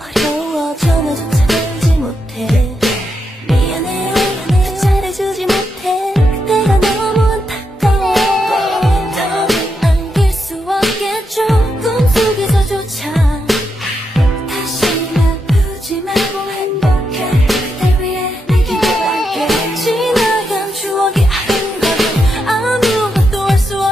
arıyor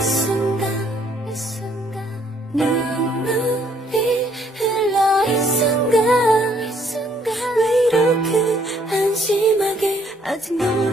순간 이 순간 눈물이 흘러 이 순간 이 순간 왜 이렇게 한심하게 아직 너를